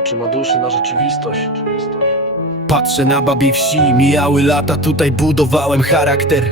Oczyma duszy na rzeczywistość. Patrzę na babie wsi, mijały lata, tutaj budowałem charakter.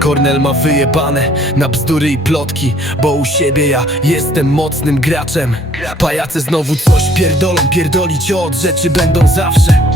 Kornel ma wyjebane na bzdury i plotki Bo u siebie ja jestem mocnym graczem. Pajace znowu coś pierdolą, pierdolić od rzeczy będą zawsze.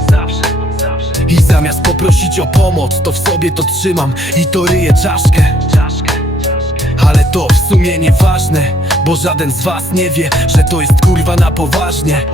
I zamiast poprosić o pomoc, to w sobie to trzymam i to ryję czaszkę. Ale to w sumie nieważne Bo żaden z was nie wie, że to jest kurwa na poważnie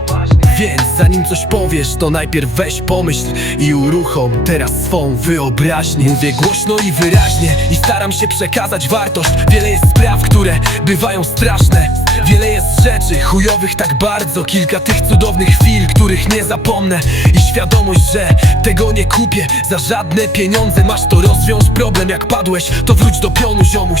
Więc zanim coś powiesz, to najpierw weź pomyśl I uruchom teraz swą wyobraźnię. Mówię głośno i wyraźnie I staram się przekazać wartość. Wiele jest spraw, które bywają straszne. Wiele jest rzeczy chujowych tak bardzo. Kilka tych cudownych chwil, których nie zapomnę. I świadomość, że tego nie kupię. Za żadne pieniądze masz to rozwiąż. Problem Jak padłeś, to wróć do pionu ziomuś.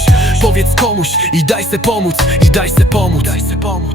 Powiedz komuś i daj se pomóc I daj se pomóc. Daj se pomóc,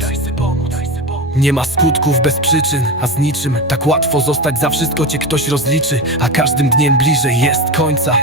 nie ma skutków bez przyczyn, a z niczym. Tak łatwo zostać, za wszystko cię ktoś rozliczy A każdym dniem bliżej jest końca.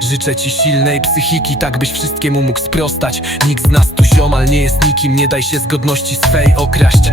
Życzę ci silnej psychiki, tak byś wszystkiemu mógł sprostać. Nikt z nas tu ziomal nie jest nikim, nie daj się z godności swej okraść.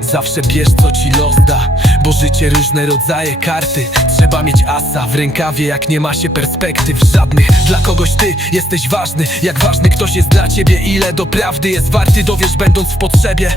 Zawsze bierz co ci los da, bo życie różne rodzaje karty. Trzeba mieć asa w rękawie, jak nie ma się perspektyw żadnych. Dla kogoś ty jesteś ważny, jak ważny ktoś jest dla ciebie. Ile do prawdy jest warty, dowiesz będąc w potrzebie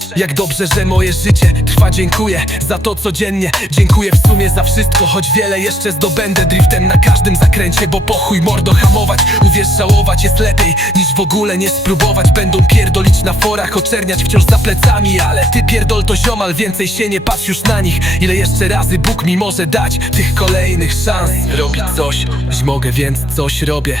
jak dobrze, że moje życie trwa, dziękuję za to codziennie. Dziękuję w sumie za wszystko, choć wiele jeszcze zdobędę Driftem na każdym zakręcie, bo pochuj mordo hamować. Uwierz, żałować jest lepiej niż w ogóle nie spróbować. Będą pierdolić na forach, oczerniać wciąż za plecami Ale ty pierdol to ziomal, więcej się nie patrz już na nich. Ile jeszcze razy Bóg mi może dać tych kolejnych szans? Robić coś, mogę, więc coś robię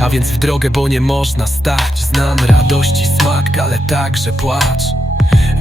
A więc w drogę, bo nie można stać. Znam radości smak, ale także płacz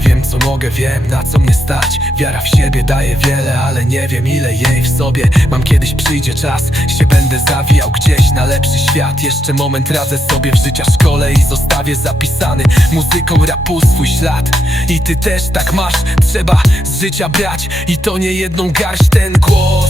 Wiem co mogę, wiem na co mnie stać. Wiara w siebie daje wiele, ale nie wiem ile jej w sobie Mam. Kiedyś przyjdzie czas, się będę zawijał gdzieś na lepszy świat. Jeszcze moment radzę sobie w życia szkole i zostawię zapisany Muzyką rapu swój ślad. I ty też tak masz, trzeba z życia brać. I to nie jedną garść ten głos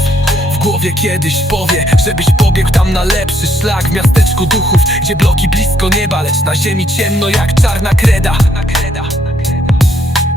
w głowie kiedyś powie, żebyś pobiegł tam na lepszy szlak W miasteczku duchów, gdzie bloki blisko nieba Lecz na ziemi ciemno jak czarna kreda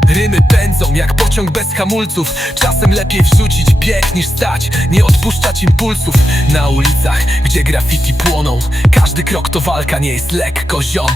Rymy pędzą jak pociąg bez hamulców. Czasem lepiej wrzucić bieg niż stać. Nie odpuszczać impulsów. Na ulicach, gdzie graffiti płoną. Każdy krok to walka, nie jest lekko ziom.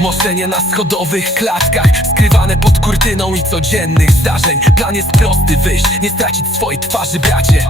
Może nie na schodowych klatkach Skrywane pod kurtyną i codziennych zdarzeń. Plan jest prosty, wyjść, nie stracić swojej twarzy, bracie.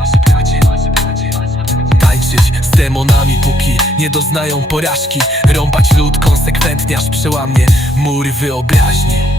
Tańczyć z demonami, póki nie doznają porażki. Rąbać lód konsekwentnie, aż przełamie mury wyobraźni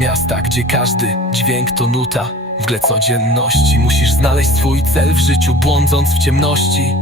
miasta, gdzie każdy dźwięk to nuta. W gle codzienności musisz znaleźć swój cel w życiu Błądząc w ciemności.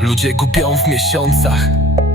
Ludzie gubią w miesiącach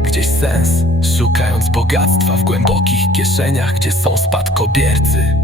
Gdzieś sens Szukając bogactwa w głębokich kieszeniach Gdzie są spadkobiercy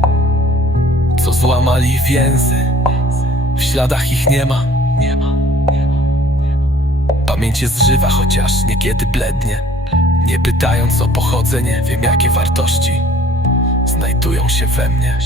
Co złamali więzy. W śladach ich nie ma. Pamięć jest żywa, chociaż niekiedy blednie. Nie pytając o pochodzenie Wiem jakie wartości Znajdują się we mnie